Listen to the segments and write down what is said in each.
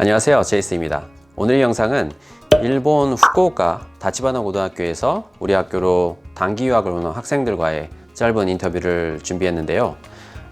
안녕하세요. 제이스입니다. 오늘 영상은 일본 후쿠오카 다치바나 고등학교에서 우리 학교로 단기 유학을 오는 학생들과의 짧은 인터뷰를 준비했는데요.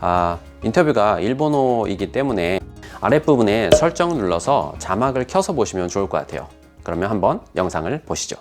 아, 인터뷰가 일본어이기 때문에 아랫부분에 설정 눌러서 자막을 켜서 보시면 좋을 것 같아요. 그러면 한번 영상을 보시죠.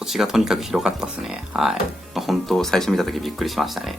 土地がとにかく広かったですね。はい、まあ、本当最初見た時びっくりしましたね、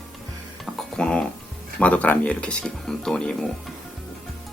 まここの窓から見える景色が本当にもう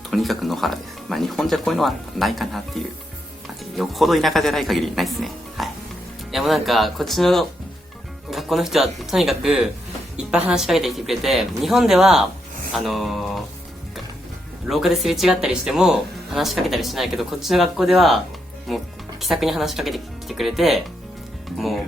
とにかく野原です、まあ、日本じゃこういうのはないかなっていう、まあよほど田舎じゃない限りないですね。はい。いやもうなんかこっちの学校の人はとにかくいっぱい話しかけてきてくれて日本ではあのー廊下ですれ違ったりしても話しかけたりしないけどこっちの学校ではもう気さくに話しかけてきてくれてもう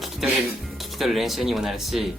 聞き取れる聞き取る練習にもなるし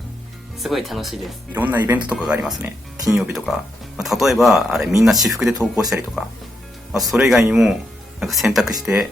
すごい楽しいです。いろんなイベントとかがありますね。金曜日とか、まあ例えばあれみんな私服で登校したりとか、まあそれ以外にもなんか選択して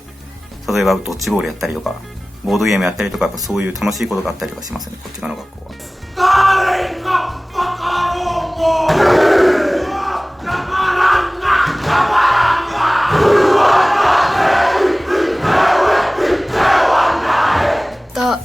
例えばドッジボールやったりとか。ボードゲームやったりとかやっぱそういう楽しいことがあったりとかしますねこっち側の学校は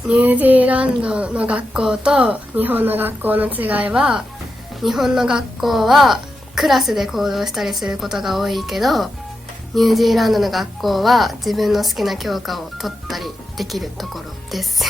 ニュージーランドの学校と日本の学校の違いは日本の学校はクラスで行動したりすることが多いけどニュージーランドの学校は自分の好きな教科を取ったりできるところです。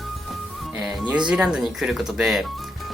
えーニュージーランドに来ることで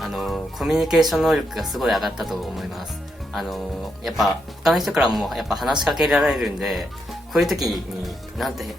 あのコミュニケーション能力がすごい上がったと思います。あのやっぱ他の人からもやっぱ話しかけられるんでこういう時になんて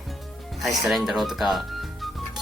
返したらいいんだろうとか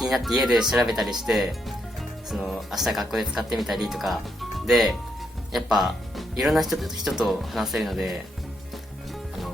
気になって家で調べたりしてその明日学校で使ってみたりとか。でやっぱいろんな人と人と話せるのであの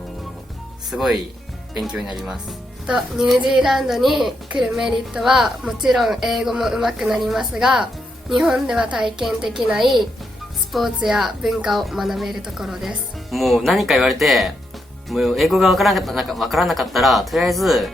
ーすごい勉強になります。とニュージーランドに来るメリットはもちろん英語も上手くなりますが日本では体験できないスポーツや文化を学べるところです。もう何か言われてもう英語がわからなかったなんかわからなかったらとりあえず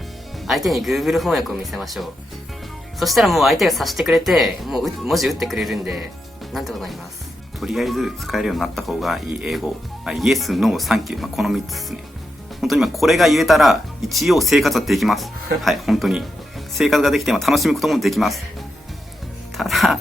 相手に Google 翻訳を見せましょうそしたらもう相手が察してくれてもうう文字打ってくれるんでなんてことになりますとりあえず使えるようになった方がいい英語、まあ、イエス、ノー、サンキュー、まあ、この3つですね本当にまあこれが言えたら一応生活はできますはい本当に生活ができてまあ楽しむこともできますただ、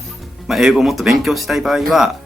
まあ、英語をもっと勉強したい場合は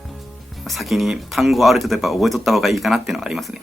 まあ先に単語をある程度やっぱ覚えとった方がいいかなっていうのはありますね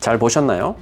잘 보셨나요?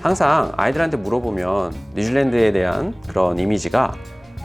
항상 아이들한테 물어보면 뉴질랜드에 대한 그런 이미지가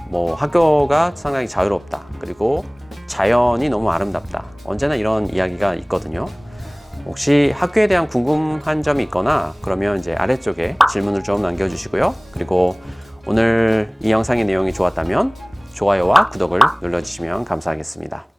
뭐 학교가 상당히 자유롭다. 그리고 자연이 너무 아름답다. 언제나 이런 이야기가 있거든요. 혹시 학교에 대한 궁금한 점이 있거나 그러면 이제 아래쪽에 질문을 좀 남겨주시고요. 그리고 오늘 이 영상의 내용이 좋았다면 좋아요와 구독을 눌러주시면 감사하겠습니다.